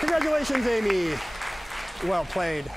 Congratulations, Amy. Well played.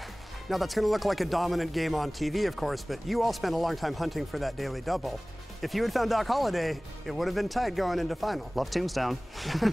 Now that's going to look like a dominant game on TV, of course, but you all spent a long time hunting for that daily double. If you had found Doc Holliday, it would have been tight going into final. Love Tombstone.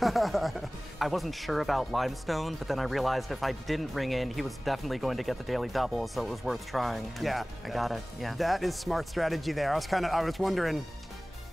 I wasn't sure about Limestone, but then I realized if I didn't ring in, he was definitely going to get the daily double, so it was worth trying. and Yeah. I got it. Yeah. That is smart strategy there. I was kind of, I was wondering,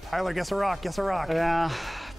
Tyler, guess a rock, guess a rock. Yeah,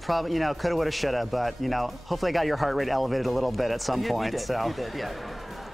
probably, you know, coulda, woulda, shoulda, but, you know, hopefully I got your heart rate elevated a little bit at some You- you point. did, so. You did. Yeah.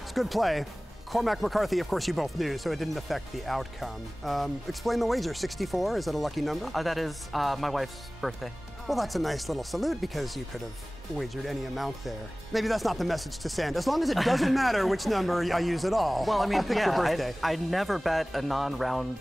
It's good play. Cormac McCarthy, of course, you both knew, so it didn't affect the outcome. Um, explain the wager. 64, is that a lucky number? Uh, that is uh, my wife's birthday. Well, that's a nice little salute because you could have wagered any amount there. Maybe that's not the message to send. As long as it doesn't matter which number I use at all. Well, I mean, I'll pick yeah, your birthday. I, I never bet a non-round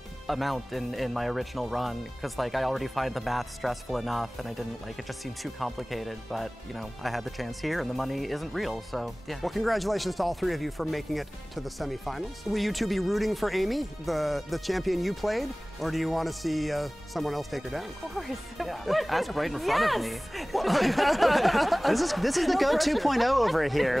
amount in, in my original run because like I already find the math stressful enough and I didn't like it just seemed too complicated but you know I had the chance here and the money isn't real so yeah Well, congratulations to all three of you for making it to the semifinals. Will you two be rooting for Amy, the, the champion you played, or do you want to see uh, someone else take her down? Of course. ask right in front of me This is this is the Go 2.0 over here.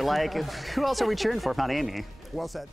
Like, who else are we cheering for if not Amy? Well said.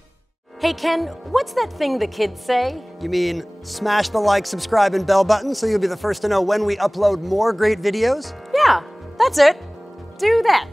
Hey, Ken, what's that thing the kids say? You mean smash the like, subscribe, and bell button so you'll be the first to know when we upload more great videos? Yeah, that's it. Do that.